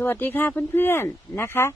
สวัสดีค่ะเพื่อนๆนะคะ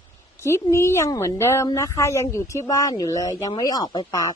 คลิปนี้ยังเหมือนเดิมนะคะ ยังอยู่ที่บ้านอยู่เลย ยังไม่ออกไปปาก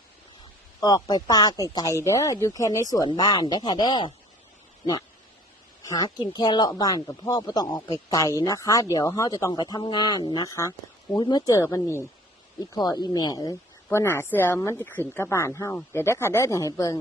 ออกไปปลาไก่ๆเด้ออยู่แค่ในสวนบ้านเด้อค่ะเด้อน่ะหากินแค่เลาะบ้านกับพ่อไม่ต้องออกไปไกลนะคะ เดี๋ยวเขาจะต้องไปทำงานนะคะอุ้ยเมื่อเจอมันนี่อีพออีแม่เอ้ยบนหนาเสือมันจะขึ้นกระบานเฮาเดี๋ยวเด้อค่ะเด้อเนี่ยให้เบิ่ง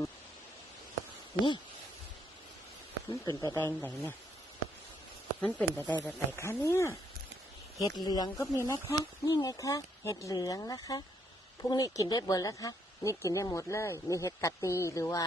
นี่มันเป็นไปได้ยังไงเนี่ย มันเป็นไปได้แบบไหนคะเนี่ย เห็ดเหลืองก็มีนะคะ นี่ไงคะ เห็ดเหลืองนะคะ พรุ่งนี้กินได้เบิร์แล้วคะนี่กินได้หมดเลย มีเห็ดกะตีหรือว่า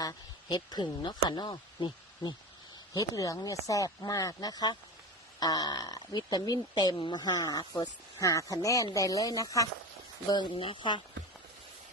เห็ดผึ่งเนาะค่ะเนาะนี่นี่เห็ดเหลืองเนี่ยแซ่บมากนะคะ อ่า วิตามินเต็มหาฟสหาคะแนนได้เลยนะคะ เบิ่งนะคะ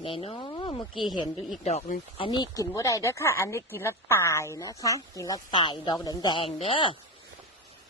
แน่เนาะเมื่อกี้เห็นดูอีกดอกหนึงอันนี้กินบ่ได้เด้อค่ะ อันนี้กินแล้วตายนะคะ กินแล้วตายดอกแดงๆเด้อ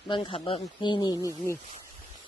เบิ้งค่ะเบิ้งนี่นี่นี่นี่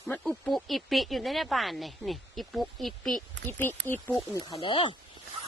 มันอุปุอีปิอยู่ในในบ้านเนี่ยนี่อีปุอีปิอีปิอีปุนี่ค่ะเด้อ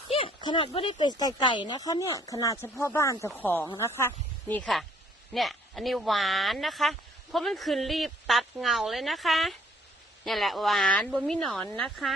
เนี่ยขนาดไม่ได้ไปไกลๆนะคะเนี่ยขนาดเฉพาะบ้านเจ้าของนะคะ นี่ค่ะ เนี่ยอันนี้หวานนะคะ เพราะมันคืนรีบตัดเงาเลยนะคะเนี่ยแหละหวานบนมีหนอนนะคะ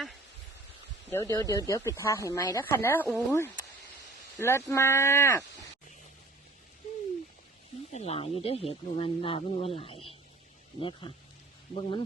เดี๋ยวเดี๋ยวเดี๋ยวเดี๋ยวปิดท่าให้ไหมแล้วค่ะเนอะอู้เลิศมาก มันเป็นหลายอยู่เด้อเห็ดดูมันลามันว่าหลายเนี่ยค่ะเบิ่งมัน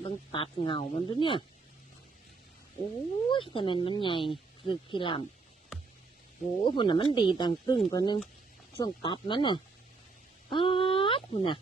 เบิ่งตัดเงามันด้วยเนี่ยโอ้ยแต่มันมันใหญ่คือขี้ลำโอ้พุ่นน่ะมันดีดังตึงกว่านึงช่วงตัดมันน่ะป๊าดพุ่นน่ะ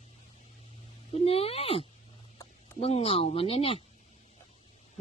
พุ่นน่ะเบิ่งเงามันเนี่ยเนี่ย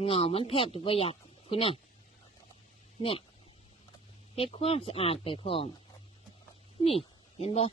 เงามันแทบจะประหยัดพุ่นน่ะเนี่ยเฮ็ดความสะอาดไปพร้อมนี่ เห็นบ่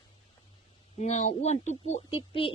เงาอ้วนตุปุติปิ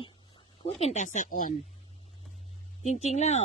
พูดเป็นตาสะอ่อน จริงๆแล้ว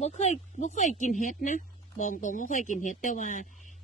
บ่เคยบ่เคยกินเห็ดนะบอกตรงบ่เคยกินเห็ดแต่ว่า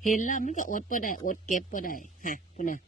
เห็นแล้วมันก็อดบ่ได้อดเก็บบ่ได้ค่ะพุ่นน่ะ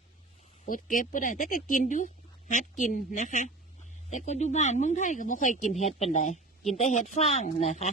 อดเก็บบ่ได้แต่ก็กินอยู่หัดกินนะคะ แต่ก็อยู่บ้านเมืองไทยก็บ่เคยกินเห็ดปานใดกินแต่เห็ดฟางนะคะ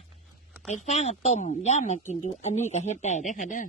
เห็ดฟางต้มย่ามมากินอยู่อันนี้ก็เห็ดได้ได้ค่ะเด้อ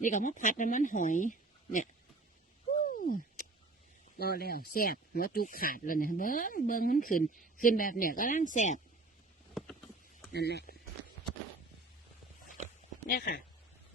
นี่ก็มาผัดน้ำมันหอย เนี่ย อแล้วแซ่บหัวจุกขาดเลยเนี่ยเบิ้งเบิ้งมันขึ้น ขึ้นแบบเนี้ยก็ร่างแซ่บนั่นแหละเนี่ยค่ะ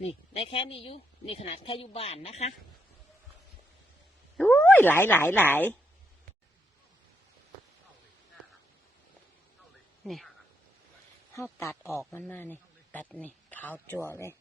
นี่ได้แค่นี้อยู่นี่ขนาดแค่อยู่บ้านนะคะอุ้ยหลายหลายหลายเนี่ยเขาตัดออกมันมาเนี่ยตัดนี่ขาวจั่วเลย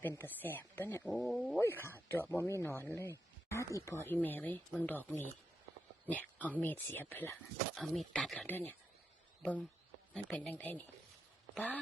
เป็นตะแสบตัวเนี่ยโอ้ยขาวจั่วบ่มีหนอนเลย ตัดอีพออีแม่ไว้เบิ่งดอกนี่เนี่ยเอามีดเสียไปละเอามีดตัดแล้วด้วยเนี่ย เบิ่งมันเป็นยังไงนี่ปา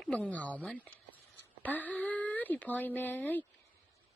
ดเบิ่งเหงามันปาดอีพออีแม่เอ้ย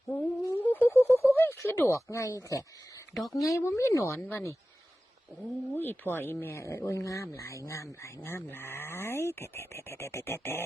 โอ้ยคือดอกไงแท้ดอกไงว่าไมีหนอนวะนี่โอ้ยอีพออีแม่เอ้ยโอ้ยงามหลายงามหลายงามหลายแต่แต่แต่แต่แต่แต่แต่